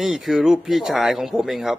นี่คือรูปพี่ชายของผมเองครับ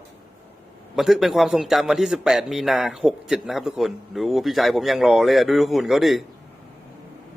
บันทึกเป็นความทรงจำวันที่ 18 มีนา67 นะครับทุกคน ดูพี่ชายผมยังรอเลยอะดูหุ่นเขาดิ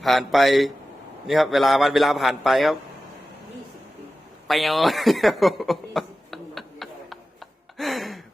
ผ่านไป นี่ครับ เวลาวันเวลาผ่านไปครับไปเอา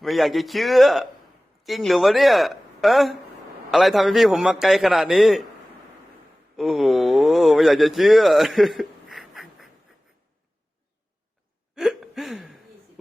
ไม่อยากจะเชื่อ จริงหรือวะเนี่ย เอะอะไรทำให้พี่ผมมาไกลขนาดนี้ โอ้โห ไม่อยากจะเชื่อ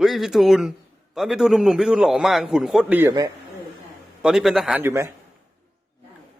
ฮ้ยพี่ทูลตอนพี่ทูลหนุ่มๆพี่ทูลหล่อมากหุ่นโคตรดีอะแม่เออใช่ตอนนี้เป็นทหารอยู่ไหม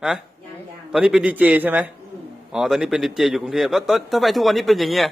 ฮะยางยางตอนนี้เป็นดีเจใช่ไหมอืมอ๋อตอนนี้เป็นดีเจอยู่กรุงเทพแล้วตอนทำไมทุกวันนี้เป็นอย่างเงี้ย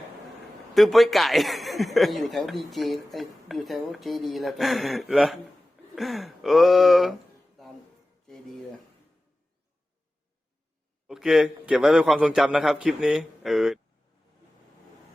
ตื้อป้อยไก่ ไปอยู่แถวดีเจไออยู่แถวเจดีแล้วกันเหรอเออ ตามเจดีเลย โอเค เก็บไว้เป็นความทรงจำนะครับ คลิปนี้ เออ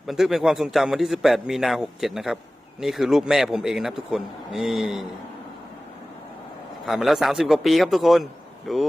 บันทึกเป็นความทรงจำวันที่ 18 มีนา 67 นะครับ นี่คือรูปแม่ผมเองนะครับทุกคน นี่ผ่านมาแล้ว30กว่าปีครับทุกคน ดู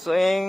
เซ็ง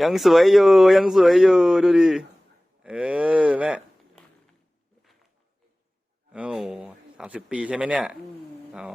ยังสวยอยู่ ยังสวยอยู่ดูดิเออแม่โอ้สามสิบปีใช่ไหมเนี่ยอืมอ๋อ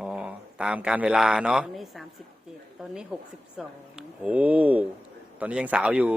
ตามการเวลาตเนาะอนนี้สามสิบเจ็ดตอนนี้หกสิบสองโอ้ตอนนี้ยังสาวอยู่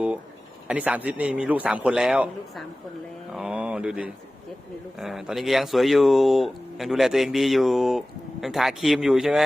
อันนี้สามสิบนี่มีลูกสามคนแล้ว มีลูกสามคนแล้วอ๋อ ดูดิเจ็ดมีลูกอ่าสามตอนนี้ก็ยังสวยอยู่ ยังดูแลตัวเองดีอยู่ ยังทาครีมอยู่ใช่ไหม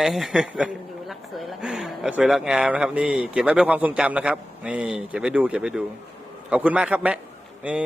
ยืนอยู่รักสวยรักงามแล้วสวยรักงามนะครับ นี่เก็บไว้เป็นความทรงจำนะครับ นี่เก็บไว้ดูเก็บไว้ดู ขอบคุณมากครับแม่นี่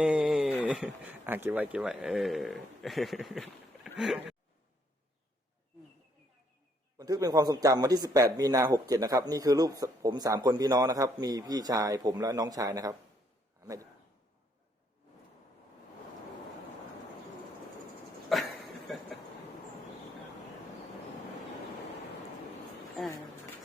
อะเก็บไว้เก็บไว้เออ บันทึกเป็นความทรงจำวันที่ 18 มีนา 67 นะครับ นี่คือรูปผมสามคนพี่น้องนะครับ มีพี่ชายผมและน้องชายนะครับ แม่ดิอ่า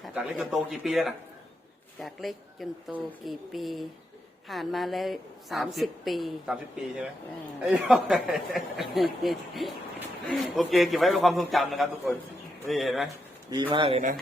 ชัดจากเล็กจนโตกี่ปีแล้วนะจากเล็กจนโตกี่ปี ผ่านมาแล้วสามสิบปี สามสิบปีใช่ไหมอ่า ไอ้ยโอเคเก็บไว้เป็นความทรงจำนะครับทุกคน นี่เห็นไหมดีมากเลยนะ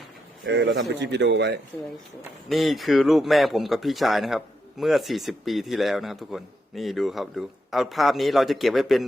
เออ เราทำเป็นคลิปวิดีโอไว้ สวยสวยนี่คือรูปแม่ผมกับพี่ชายนะครับ เมื่อ 40 ปีที่แล้วนะครับ ทุกคนนี่ดูครับดู เอาภาพนี้เราจะเก็บไว้เป็น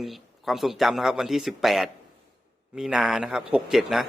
ความทรงจำนะครับ วันที่ 18 มีนานะครับ 67 นะ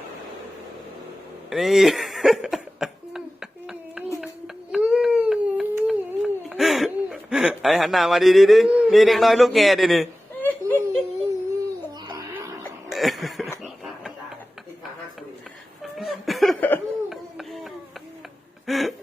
นี่ ไอ้หันหน้ามาดีดีดินี่เด็กน้อยลูกแง่ดินี่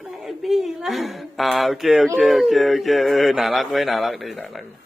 แม่บี้ละ อ่าโอเคโอเคโอเคโอเคเออน่ารักเว้ยน่ารักดีน่ารักม่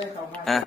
ได้เข้าห้างอะ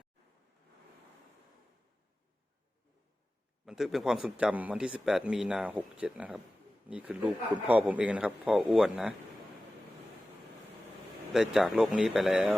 บันทึกเป็นความทรงจำวันที่ 18 มีนา67 นะครับ นี่คือรูปคุณพ่อผมเองนะครับ พ่ออ้วนนะ ได้จากโลกนี้ไปแล้ว